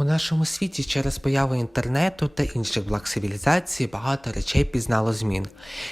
У нашому світі через появу інтернету та інших благ цивілізації багато речей пізнало змін.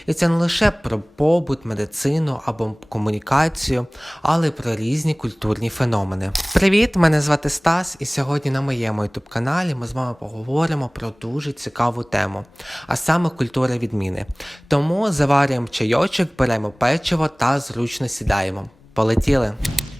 І це не лише про побут, медицину або комунікацію, але й про різні культурні феномени. Привіт, мене звати Стас, і сьогодні на моєму youtube каналі ми з вами поговоримо про дуже цікаву тему, а саме культура відміни. Тому заварюємо чайочок, беремо печиво та зручно сідаємо. Полетіли.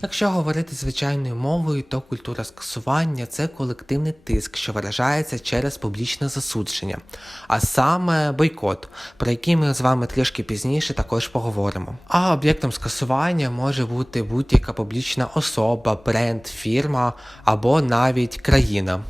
Якщо говорити звичайною мовою, то культура скасування це колективний тиск, що виражається через публічне засудження, а саме бойкот, про який ми з вами трішки пізніше також поговоримо. А об'єктом скасування може бути будь-яка публічна особа, бренд, фірма або навіть країна.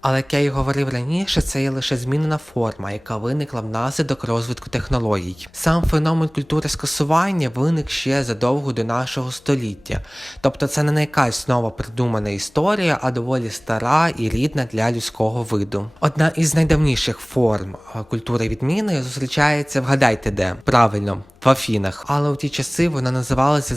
Але як я і говорив раніше, це є лише змінена форма, яка виникла внаслідок розвитку технологій. Сам феномен культури скасування виник ще задовго до нашого століття. Тобто це не якась нова придумана історія, а доволі стара і рідна для людського виду. Одна із найдавніших форм е, культури відміни зустрічається, вгадайте де правильно. В Афінах, але у ті часи вона називалася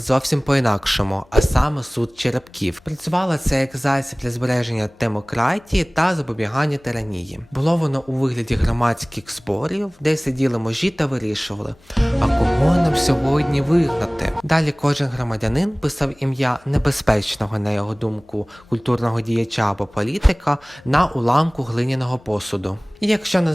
зовсім по-інакшому, а саме суд черепків. Працювала це як засіб для збереження демократії та запобігання тиранії. Було воно у вигляді громадських зборів, де сиділи можі та вирішували, а кого нам сьогодні вигнати. Далі кожен громадянин писав ім'я небезпечного, на його думку, культурного діяча або політика на уламку глиняного посуду. І якщо не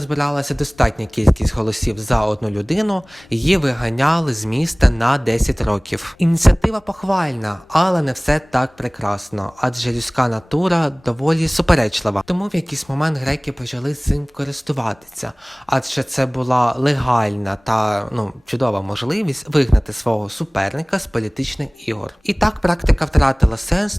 збиралася достатня кількість голосів за одну людину, її виганяли з міста на 10 років. Ініціатива похвальна, але не все так прекрасно, адже людська натура доволі суперечлива. Тому в якийсь момент греки почали цим користуватися, адже це була легальна та ну чудова можливість вигнати свого суперника з політичних ігор. І так практика втратила сенс,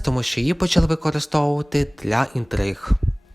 тому що її почали використовувати для інтриг.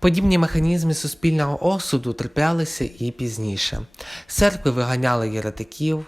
Подібні механізми суспільного осуду траплялися і пізніше. Церкви виганяли єретиків,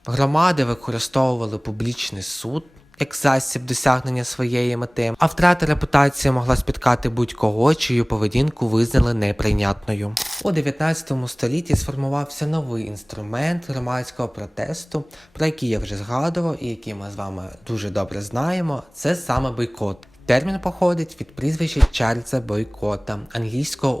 громади використовували публічний суд як засіб досягнення своєї мети, а втрата репутації могла спіткати будь-кого, чию поведінку визнали неприйнятною. У 19 столітті сформувався новий інструмент громадського протесту, про який я вже згадував і який ми з вами дуже добре знаємо. Це саме бойкот. Термін походить від прізвища Чарльза Бойкота, англійського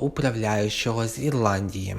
управляючого з Ірландії,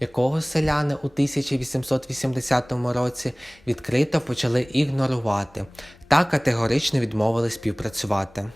якого селяни у 1880 році відкрито почали ігнорувати та категорично відмовили співпрацювати.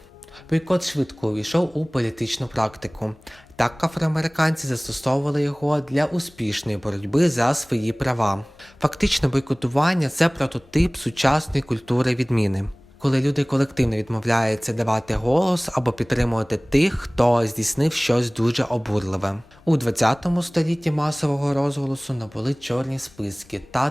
Бойкот швидко увійшов у політичну практику. Так афроамериканці застосовували його для успішної боротьби за свої права. Фактично, бойкотування це прототип сучасної культури відміни коли люди колективно відмовляються давати голос або підтримувати тих, хто здійснив щось дуже обурливе. У 20 столітті масового розголосу набули чорні списки та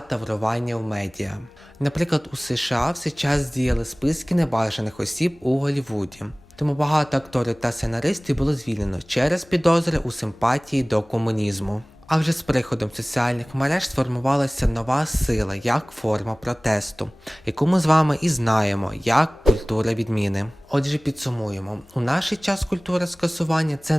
таврування в медіа. Наприклад, у США все час діяли списки небажаних осіб у Голлівуді. Тому багато акторів та сценаристів було звільнено через підозри у симпатії до комунізму. А вже з приходом соціальних мереж сформувалася нова сила як форма протесту, яку ми з вами і знаємо як культура відміни. Отже, підсумуємо, у наш час культура скасування це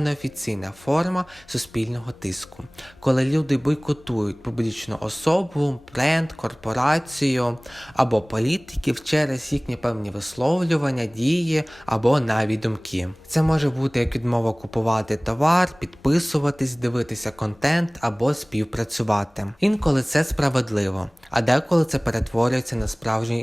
неофіційна форма суспільного тиску, коли люди бойкотують публічну особу, бренд, корпорацію або політиків через їхні певні висловлювання, дії або навіть думки. Це може бути як відмова купувати товар, підписуватись, дивитися контент або співпрацювати. Інколи це справедливо, а деколи це перетворюється на справжню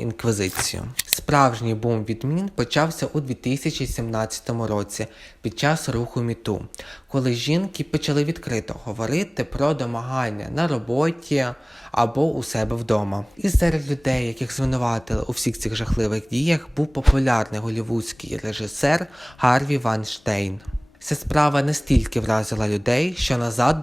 інквізицію. Справжній бум відмін почався у 2017 році під час руху Міту, коли жінки почали відкрито говорити про домагання на роботі або у себе вдома. І серед людей, яких звинуватили у всіх цих жахливих діях, був популярний голівудський режисер Гарві Ванштейн. Ця справа настільки вразила людей, що назад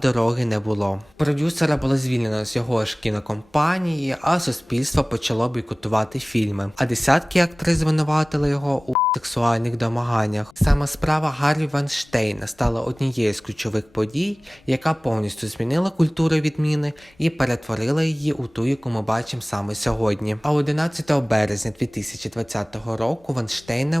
дороги не було. Продюсера було звільнено з його ж кінокомпанії, а суспільство почало бойкотувати фільми. А десятки актрис звинуватили його у сексуальних домаганнях. Саме справа Гаррі Ванштейна стала однією з ключових подій, яка повністю змінила культуру відміни і перетворила її у ту, яку ми бачимо саме сьогодні. А 11 березня 2020 року Ванштейна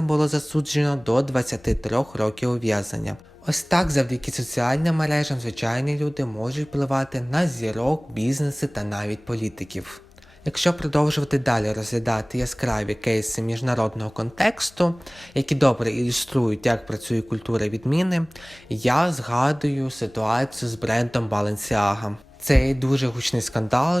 було засуджено до 23 років ув'язнення. Ось так завдяки соціальним мережам звичайні люди можуть впливати на зірок, бізнеси та навіть політиків. Якщо продовжувати далі розглядати яскраві кейси міжнародного контексту, які добре ілюструють, як працює культура відміни, я згадую ситуацію з брендом Balenciaga. Цей дуже гучний скандал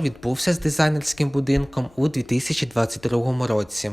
відбувся з дизайнерським будинком у 2022 році.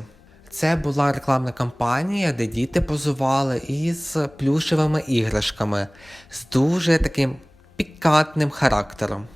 Це була рекламна кампанія, де діти позували із плюшевими іграшками з дуже таким пікантним характером.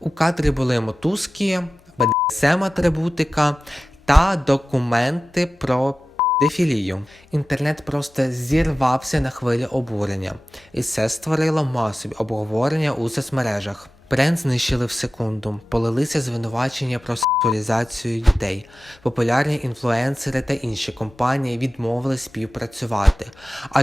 У кадрі були мотузки, BDSM атрибутика та документи про дефілію. Інтернет просто зірвався на хвилі обурення, і це створило масові обговорення у соцмережах. Бренд знищили в секунду, полилися звинувачення про сексуалізацію дітей. Популярні інфлюенсери та інші компанії відмовились співпрацювати, а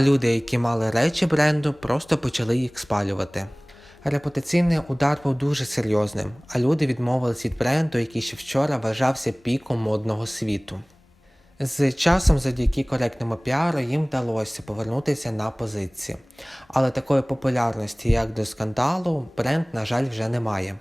люди, які мали речі бренду, просто почали їх спалювати. Репутаційний удар був дуже серйозним, а люди відмовились від бренду, який ще вчора вважався піком модного світу. З часом, завдяки коректному піару, їм вдалося повернутися на позиції. Але такої популярності, як до скандалу, бренд, на жаль, вже не має.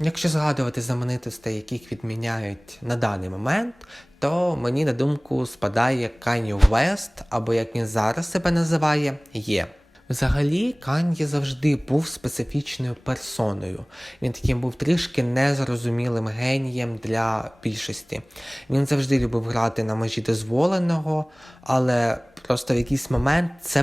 Якщо згадувати знаменитостей, яких відміняють на даний момент, то мені на думку спадає Kanye West, або як він зараз себе називає, є. Взагалі, Кан'є завжди був специфічною персоною. Він таким був трішки незрозумілим генієм для більшості. Він завжди любив грати на межі дозволеного, але просто в якийсь момент це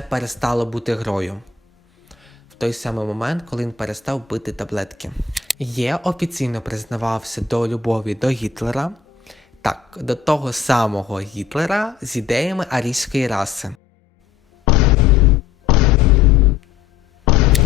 перестало бути грою. В той самий момент, коли він перестав бити таблетки. Є офіційно признавався до любові до Гітлера, так, до того самого Гітлера з ідеями арійської раси.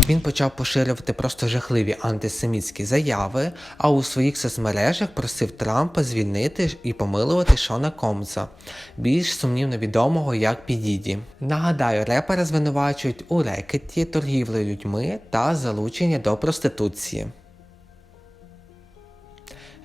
Він почав поширювати просто жахливі антисемітські заяви, а у своїх соцмережах просив Трампа звільнити і помилувати Шона Комза, більш сумнівно відомого як Підіді. Нагадаю, репера звинувачують у рекеті, торгівлі людьми та залучення до проституції.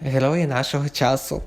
Герої нашого часу.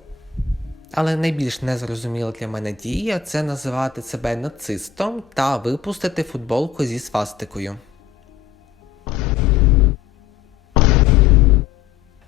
Але найбільш незрозуміла для мене дія це називати себе нацистом та випустити футболку зі свастикою.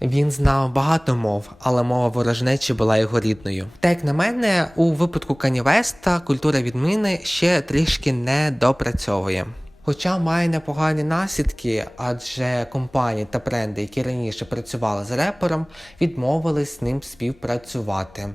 Він знав багато мов, але мова ворожнечі була його рідною. Та як на мене, у випадку Кані Веста культура відміни ще трішки не допрацьовує. Хоча має непогані наслідки, адже компанії та бренди, які раніше працювали з репером, відмовились з ним співпрацювати.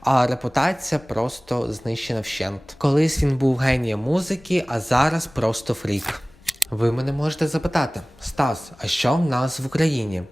А репутація просто знищена вщент. Колись він був генієм музики, а зараз просто фрік. Ви мене можете запитати, Стас, а що в нас в Україні?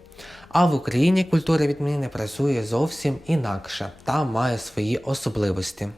А в Україні культура відміни працює зовсім інакше та має свої особливості.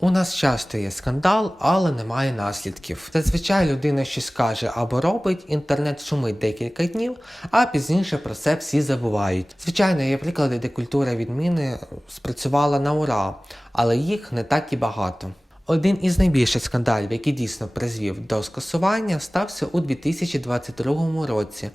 У нас часто є скандал, але немає наслідків. Зазвичай людина щось каже або робить, інтернет шумить декілька днів, а пізніше про це всі забувають. Звичайно, є приклади, де культура відміни спрацювала на ура, але їх не так і багато. Один із найбільших скандалів, який дійсно призвів до скасування, стався у 2022 році,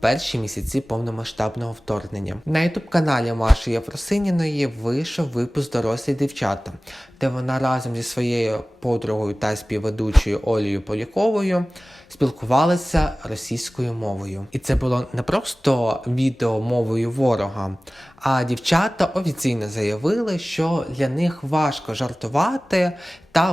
перші місяці повномасштабного вторгнення. На ютуб-каналі Маші Єфросиніної вийшов випуск дорослі дівчата, де вона разом зі своєю подругою та співведучою Олею Поляковою спілкувалися російською мовою. І це було не просто відео мовою ворога, а дівчата офіційно заявили, що для них важко жартувати та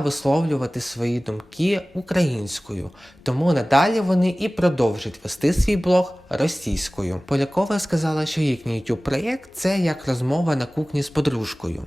висловлювати свої думки українською. Тому надалі вони і продовжать вести свій блог російською. Полякова сказала, що їхній youtube проєкт це як розмова на кухні з подружкою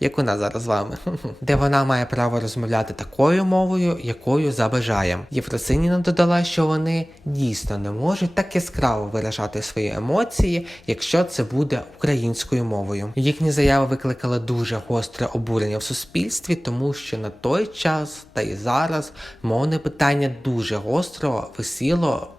як нас зараз з вами, де вона має право розмовляти такою мовою, якою забажає. Єфросиніна додала, що вони дійсно не можуть так яскраво виражати свої емоції, якщо це буде українською мовою. Їхні заяви викликали дуже гостре обурення в суспільстві, тому що на той час та і зараз мовне питання дуже гостро висіло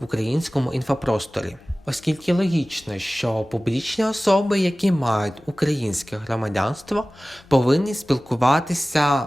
в українському інфопросторі оскільки логічно, що публічні особи, які мають українське громадянство, повинні спілкуватися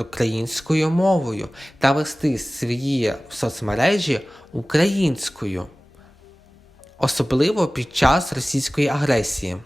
українською мовою та вести свої соцмережі українською, особливо під час російської агресії.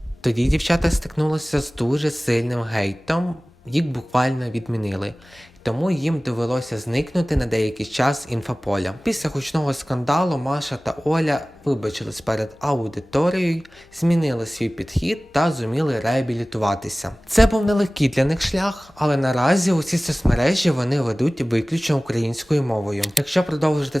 Тоді дівчата стикнулися з дуже сильним гейтом, їх буквально відмінили. Тому їм довелося зникнути на деякий час інфополя. Після гучного скандалу Маша та Оля вибачились перед аудиторією, змінили свій підхід та зуміли реабілітуватися. Це був нелегкий для них шлях, але наразі усі соцмережі вони ведуть виключно українською мовою. Якщо продовжити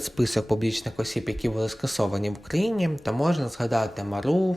список публічних осіб, які були скасовані в Україні, то можна згадати Марув,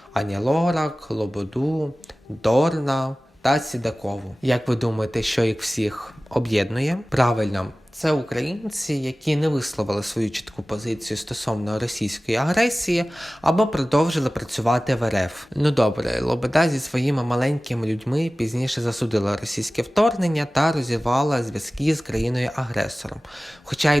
Аня Лорак, Лободу, Дорна та Сідакову. Як ви думаєте, що їх всіх об'єднує? Правильно. Це українці, які не висловили свою чітку позицію стосовно російської агресії або продовжили працювати в РФ. Ну добре, Лобода зі своїми маленькими людьми пізніше засудила російське вторгнення та розірвала зв'язки з країною-агресором, хоча й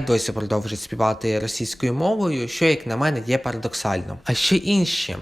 досі продовжує співати російською мовою, що, як на мене, є парадоксально. А ще інші.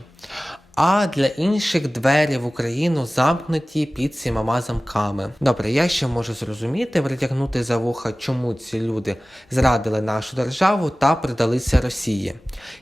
А для інших двері в Україну замкнуті під сімома замками. Добре, я ще можу зрозуміти, притягнути за вуха, чому ці люди зрадили нашу державу та придалися Росії.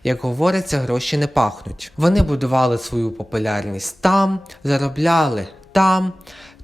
Як говориться, гроші не пахнуть. Вони будували свою популярність там, заробляли там.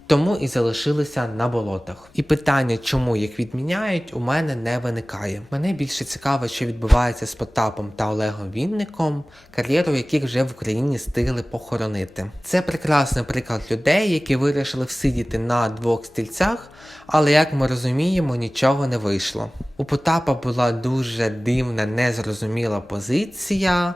Тому і залишилися на болотах. І питання, чому їх відміняють, у мене не виникає. Мене більше цікаво, що відбувається з Потапом та Олегом Вінником, кар'єру яких вже в Україні стигли похоронити. Це прекрасний приклад людей, які вирішили всидіти на двох стільцях, але як ми розуміємо, нічого не вийшло. У Потапа була дуже дивна, незрозуміла позиція.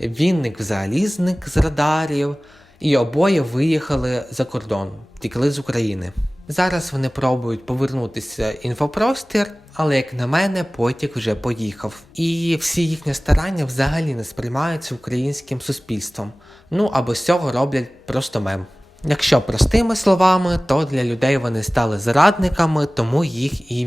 Вінник взагалі зник з радарів. І обоє виїхали за кордон, тікли з України. Зараз вони пробують повернутися в інфопростір, але як на мене, потяг вже поїхав. І всі їхні старання взагалі не сприймаються українським суспільством. Ну або з цього роблять просто мем. Якщо простими словами, то для людей вони стали зрадниками, тому їх і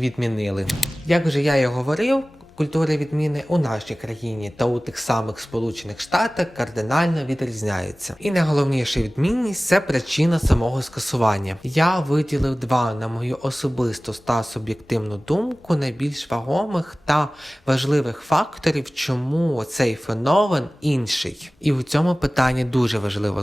відмінили. Як вже я і говорив, культури відміни у нашій країні та у тих самих Сполучених Штатах кардинально відрізняються. І найголовніша відмінність це причина самого скасування. Я виділив два, на мою особисту та суб'єктивну думку, найбільш вагомих та важливих факторів, чому цей феномен інший. І у цьому питанні дуже важливо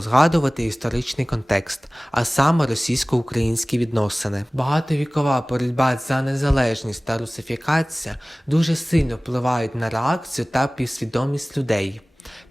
згадувати історичний контекст, а саме російсько-українські відносини. Багатовікова боротьба за незалежність та русифікація дуже сильно впливають на реакцію та підсвідомість людей.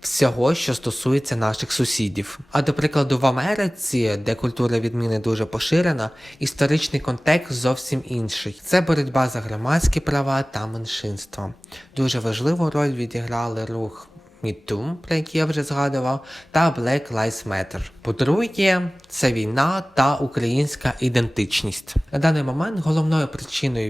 Всього, що стосується наших сусідів. А до прикладу, в Америці, де культура відміни дуже поширена, історичний контекст зовсім інший. Це боротьба за громадські права та меншинства. Дуже важливу роль відіграли рух MeToo, про який я вже згадував, та Black Lives Matter. По-друге, це війна та українська ідентичність. На даний момент головною причиною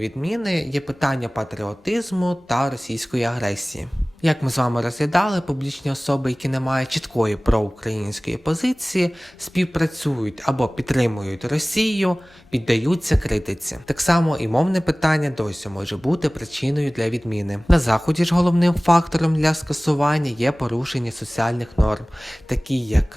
відміни є питання патріотизму та російської агресії. Як ми з вами розглядали, публічні особи, які не мають чіткої проукраїнської позиції, співпрацюють або підтримують Росію, піддаються критиці. Так само і мовне питання досі може бути причиною для відміни. На заході ж головним фактором для скасування є порушення соціальних норм, такі як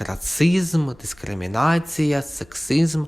расизм, дискримінація, сексизм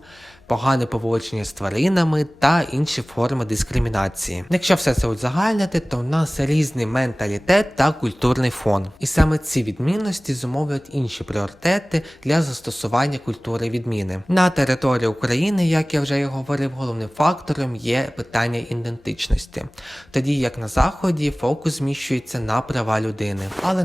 погане поводження з тваринами та інші форми дискримінації. Якщо все це узагальнити, то в нас різний менталітет та культурний фон. І саме ці відмінності зумовлюють інші пріоритети для застосування культури відміни. На території України, як я вже і говорив, головним фактором є питання ідентичності, тоді як на заході фокус зміщується на права людини. Але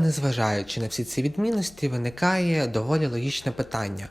незважаючи на всі ці відмінності, виникає доволі логічне питання: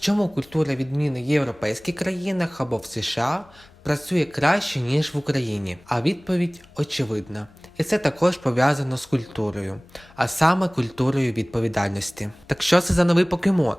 чому культура відміни європейських країнах або в США працює краще ніж в Україні? А відповідь очевидна. І це також пов'язано з культурою, а саме культурою відповідальності. Так що це за новий покемон?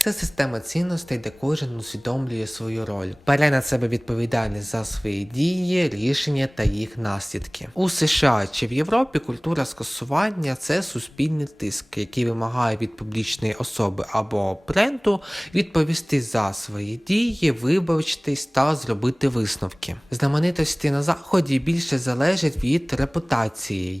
Це система цінностей, де кожен усвідомлює свою роль, бере на себе відповідальність за свої дії, рішення та їх наслідки. У США чи в Європі культура скасування це суспільний тиск, який вимагає від публічної особи або бренду відповісти за свої дії, вибачитись та зробити висновки. Знаменитості на заході більше залежать від репутації,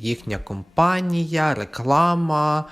їхня компанія, реклама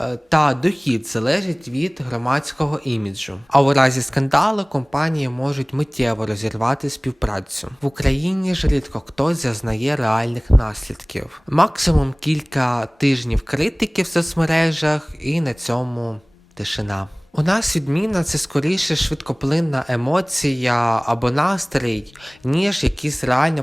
е, та дохід залежить від громадського іміджу. А у разі скандалу компанії можуть миттєво розірвати співпрацю. В Україні ж рідко хтось зазнає реальних наслідків. Максимум кілька тижнів критики в соцмережах, і на цьому тишина. У нас відміна це скоріше швидкоплинна емоція або настрій, ніж якийсь реально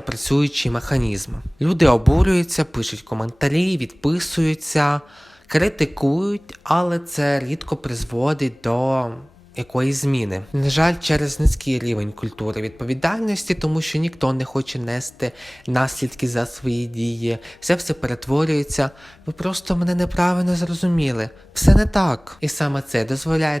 працюючий механізм. Люди обурюються, пишуть коментарі, відписуються, критикують, але це рідко призводить до якоїсь зміни. На жаль, через низький рівень культури відповідальності, тому що ніхто не хоче нести наслідки за свої дії. Все все перетворюється. Ви просто мене неправильно зрозуміли. Все не так. І саме це дозволяє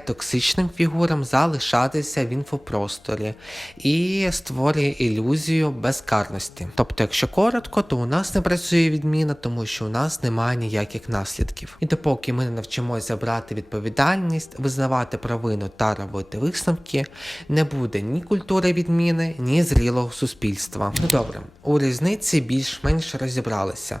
токсичним фігурам залишатися в інфопросторі і створює ілюзію безкарності. Тобто, якщо коротко, то у нас не працює відміна, тому що у нас немає ніяких наслідків. І допоки ми не навчимося брати відповідальність, визнавати провину та робити висновки, не буде ні культури відміни, ні зрілого суспільства. Ну добре, у різниці більш-менш розібралися.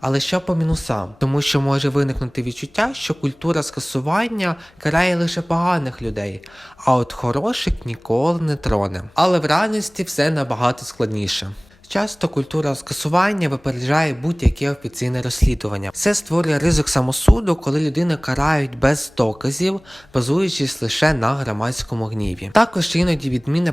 Але що по мінусам? Тому що може виникнути відчуття, що культура скасування карає лише поганих людей, а от хороших ніколи не троне. Але в реальності все набагато складніше. Часто культура скасування випереджає будь-яке офіційне розслідування. Це створює ризик самосуду, коли людину карають без доказів, базуючись лише на громадському гніві. Також іноді відміна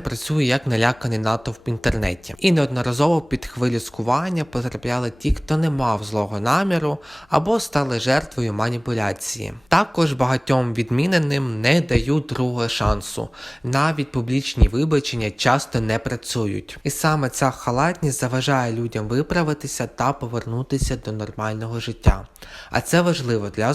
працює як наляканий натовп в інтернеті, і неодноразово під хвилю скування потрапляли ті, хто не мав злого наміру або стали жертвою маніпуляції. Також багатьом відміненим не дають другого шансу. Навіть публічні вибачення часто не працюють. І саме ця халатність заважає людям виправитися та повернутися до нормального життя. А це важливо для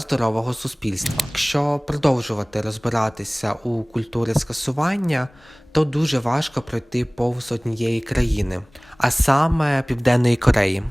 здорового суспільства. Якщо продовжувати розбиратися у культурі скасування, то дуже важко пройти повз однієї країни, а саме Південної Кореї.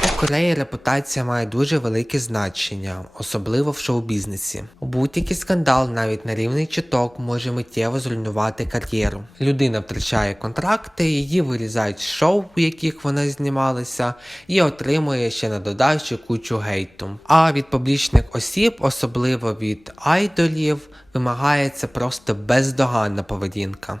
Кореї репутація має дуже велике значення, особливо в шоу-бізнесі. Будь-який скандал, навіть на рівний чуток, може миттєво зруйнувати кар'єру. Людина втрачає контракти, її вирізають з шоу, у яких вона знімалася, і отримує ще на додачу кучу гейту. А від публічних осіб, особливо від айдолів, вимагається просто бездоганна поведінка.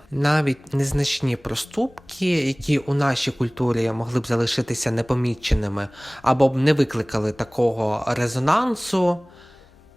Навіть незначні проступки, які у нашій культурі могли б залишитися непоміченими, або б не викликали такого резонансу.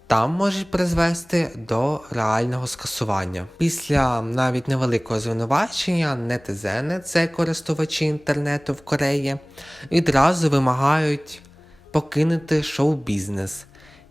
Там можуть призвести до реального скасування. Після навіть невеликого звинувачення нетизени, це користувачі інтернету в Кореї, відразу вимагають покинути шоу-бізнес.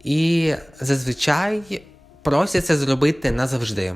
І зазвичай просять це зробити назавжди.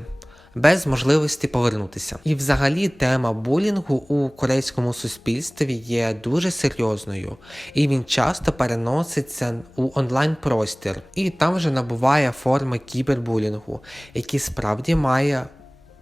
Без можливості повернутися. І взагалі тема булінгу у корейському суспільстві є дуже серйозною, і він часто переноситься у онлайн-простір, і там вже набуває форми кібербулінгу, який справді має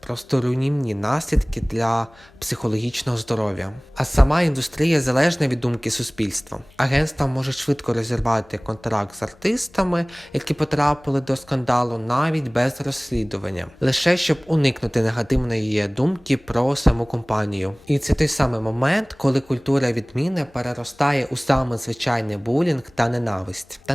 просто руйнівні наслідки для психологічного здоров'я. А сама індустрія залежна від думки суспільства. Агентства можуть швидко розірвати контракт з артистами, які потрапили до скандалу, навіть без розслідування, лише щоб уникнути негативної думки про саму компанію. І це той самий момент, коли культура відміни переростає у саме звичайний булінг та ненависть. Та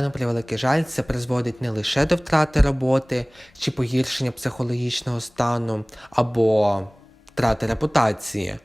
на превеликий жаль, це призводить не лише до втрати роботи чи погіршення психологічного стану або втрати репутації.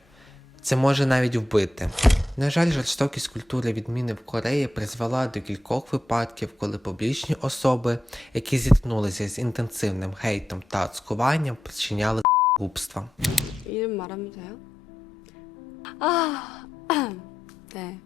Це може навіть вбити. На жаль, жорстокість культури відміни в Кореї призвела до кількох випадків, коли публічні особи, які зіткнулися з інтенсивним гейтом та цькуванням, причиняли губства. 이름 말하면 돼요? 아, 네.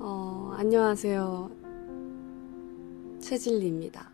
어, 안녕하세요. 최진리입니다.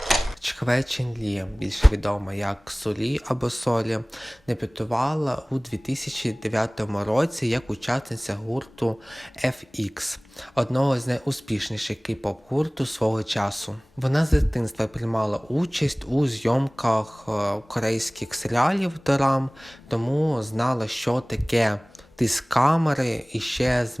Чхве Чен Лі, більше відома як Солі або Солі, дебютувала у 2009 році як учасниця гурту FX, одного з найуспішніших кей-поп гурту свого часу. Вона з дитинства приймала участь у зйомках е, корейських серіалів дорам, тому знала, що таке тиск камери і ще з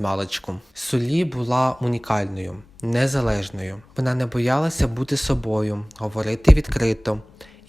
маличку. Сулі була унікальною, незалежною. Вона не боялася бути собою, говорити відкрито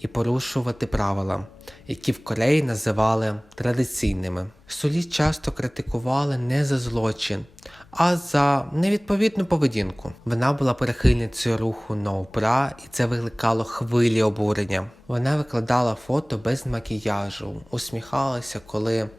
і порушувати правила, які в Кореї називали традиційними. Сулі часто критикували не за злочин, а за невідповідну поведінку. Вона була прихильницею руху Bra, і це викликало хвилі обурення. Вона викладала фото без макіяжу, усміхалася, коли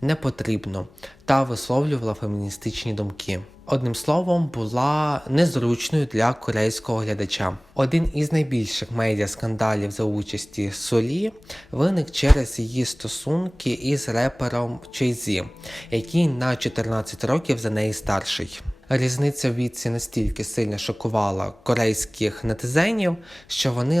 не потрібно, та висловлювала феміністичні думки. Одним словом, була незручною для корейського глядача. Один із найбільших медіаскандалів за участі Солі виник через її стосунки із репером Чейзі, який на 14 років за неї старший. Різниця в віці настільки сильно шокувала корейських нетизенів, що вони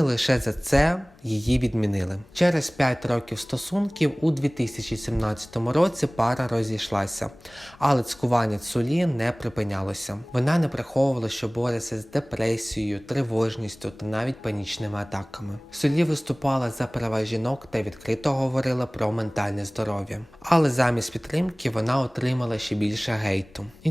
лише за це її відмінили. Через 5 років стосунків у 2017 році пара розійшлася, але цькування Цулі не припинялося. Вона не приховувала, що бореться з депресією, тривожністю та навіть панічними атаками. Солі виступала за права жінок та відкрито говорила про ментальне здоров'я. Але замість підтримки вона отримала ще більше гейту. І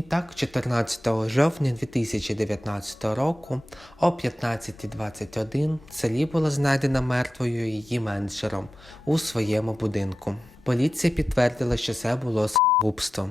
так, 14 жовтня 2019 року о 15.21 Солі була знайдена мертвою її менеджером у своєму будинку. Поліція підтвердила, що це було самогубство,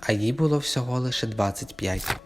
а їй було всього лише 25.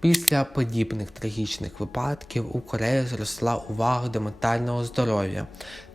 Після подібних трагічних випадків у Кореї зросла увага до ментального здоров'я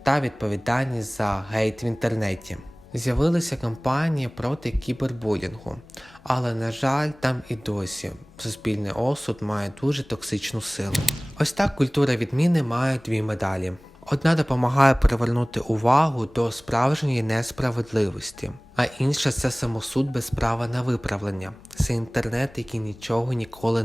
та відповідальність за гейт в інтернеті. З'явилися кампанії проти кібербулінгу, але, на жаль, там і досі суспільний осуд має дуже токсичну силу. Ось так культура відміни має дві медалі. Одна допомагає привернути увагу до справжньої несправедливості, а інша це самосуд без права на виправлення. Це інтернет, який нічого ніколи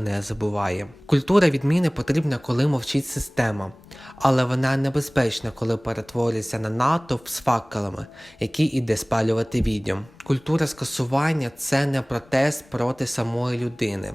не забуває. Культура відміни потрібна, коли мовчить система, але вона небезпечна, коли перетворюється на натовп з факелами, який іде спалювати відьом. Культура скасування це не протест проти самої людини,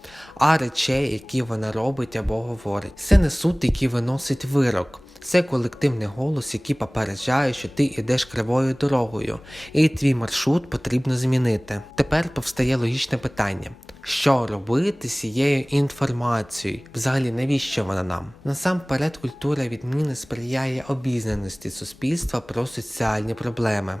а речей, які вона робить або говорить. Це не суд, який виносить вирок. Це колективний голос, який попереджає, що ти йдеш кривою дорогою, і твій маршрут потрібно змінити. Тепер повстає логічне питання. Що робити з цією інформацією? Взагалі, навіщо вона нам? Насамперед, культура відміни сприяє обізнаності суспільства про соціальні проблеми.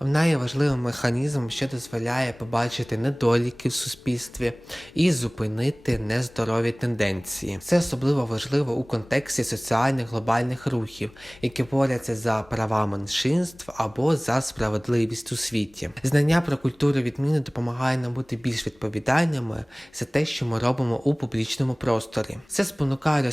Вона є важливим механізмом, що дозволяє побачити недоліки в суспільстві і зупинити нездорові тенденції. Це особливо важливо у контексті соціальних глобальних рухів, які борються за права меншинств або за справедливість у світі. Знання про культуру відміни допомагає нам бути більш відповідальними за те, що ми робимо у публічному просторі. Це спонукає до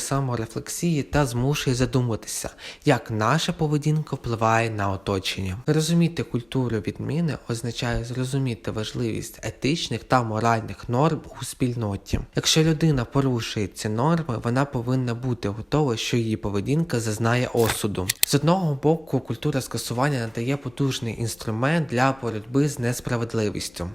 саморефлексії та змушує задуматися, як наша поведінка впливає на оточення. Розуміти культуру відміни означає зрозуміти важливість етичних та моральних норм у спільноті. Якщо людина порушує ці норми, вона повинна бути готова, що її поведінка зазнає осуду. З одного боку, культура скасування надає потужний інструмент для боротьби з несправедливістю.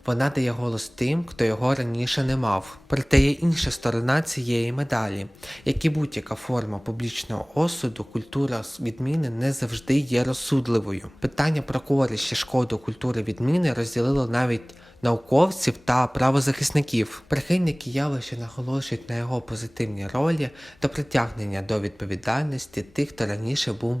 Вона дає голос тим, хто його раніше не мав. Проте є інша сторона цієї медалі, як і будь-яка форма публічного осуду, культура відміни не завжди є розсудливою. Питання про користь і шкоду культури відміни розділило навіть науковців та правозахисників. Прихильники явища наголошують на його позитивній ролі та притягнення до відповідальності тих, хто раніше був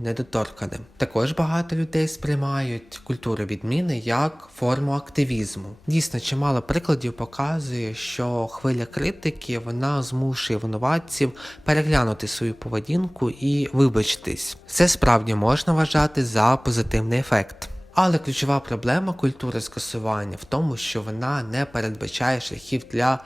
недоторканим. Також багато людей сприймають культуру відміни як форму активізму. Дійсно, чимало прикладів показує, що хвиля критики вона змушує винуватців переглянути свою поведінку і вибачитись. Це справді можна вважати за позитивний ефект. Але ключова проблема культури скасування в тому, що вона не передбачає шляхів для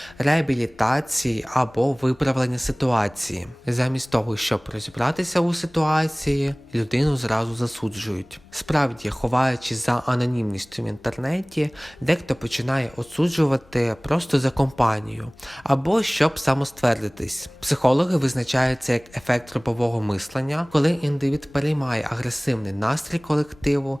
реабілітації або виправлення ситуації. Замість того, щоб розібратися у ситуації, людину зразу засуджують. Справді, ховаючись за анонімністю в інтернеті, дехто починає осуджувати просто за компанію або щоб самоствердитись. Психологи визначають це як ефект групового мислення, коли індивід переймає агресивний настрій колективу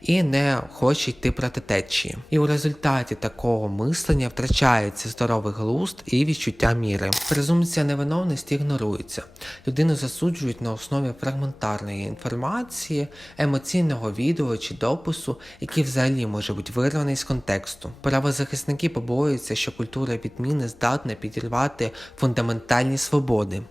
і не хоче йти проти течії. І у результаті такого мислення втрачається здоровий глузд і відчуття міри. Презумпція невиновності ігнорується. Людину засуджують на основі фрагментарної інформації, емоційного відео чи допису, який взагалі може бути вирваний з контексту. Правозахисники побоюються, що культура відміни здатна підірвати фундаментальні свободи.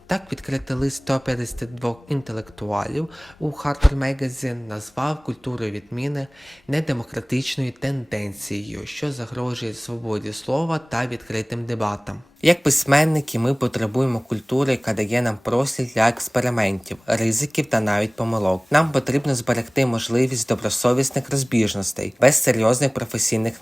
Так відкритий лист 152 інтелектуалів у Harper Magazine назвав культуру відміни недемократичною тенденцією, що загрожує свободі слова та відкритим дебатам. Як письменники, ми потребуємо культури, яка дає нам простір для експериментів, ризиків та навіть помилок. Нам потрібно зберегти можливість добросовісних розбіжностей без серйозних професійних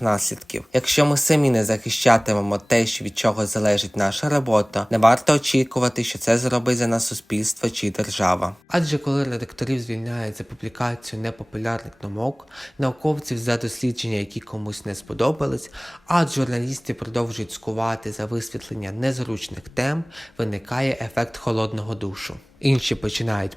наслідків. Якщо ми самі не захищатимемо те, від чого залежить наша робота, не варто очікувати, що це зробить за нас суспільство чи держава. Адже коли редакторів звільняють за публікацію непопулярних думок, науковців за дослідження, які комусь не сподобались, а журналісти продовжують скувати за висвітлення незручних тем, виникає ефект холодного душу. Інші починають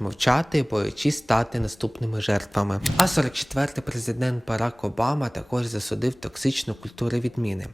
мовчати, боячись стати наступними жертвами. А 44-й президент Барак Обама також засудив токсичну культуру відміни,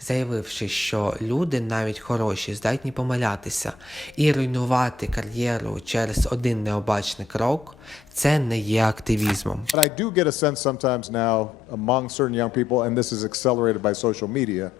заявивши, що люди, навіть хороші, здатні помилятися, і руйнувати кар'єру через один необачний крок це не є активізмом. But I do get a sense sometimes now among certain young people, and this is accelerated by social media,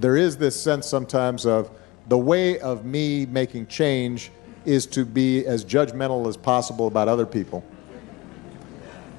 there is this sense sometimes of the way of me making change is to be as judgmental as possible about other people.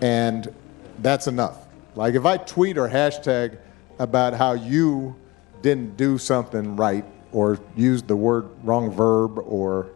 And that's enough. Like if I tweet or hashtag about how you didn't do something right or used the word wrong verb or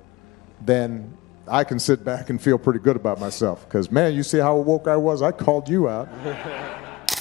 then I can sit back and feel pretty good about myself. Because, man, you see how woke I was? I called you out.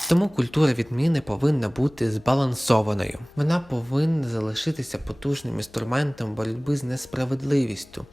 Тому культура відміни повинна бути збалансованою. Вона повинна залишитися потужним інструментом боротьби з несправедливістю,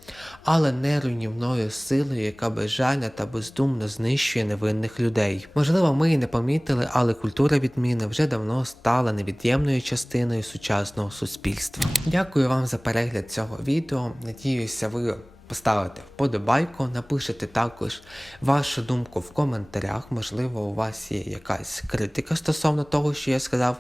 але не руйнівною силою, яка безжальна та бездумно знищує невинних людей. Можливо, ми і не помітили, але культура відміни вже давно стала невід'ємною частиною сучасного суспільства. Дякую вам за перегляд цього відео. Надіюся, ви поставите вподобайку, напишете також вашу думку в коментарях. Можливо, у вас є якась критика стосовно того, що я сказав.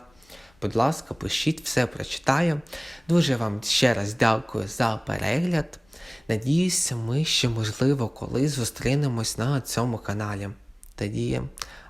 Будь ласка, пишіть, все прочитаю. Дуже вам ще раз дякую за перегляд. Надіюся, ми ще, можливо, колись зустрінемось на цьому каналі. Тоді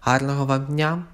гарного вам дня!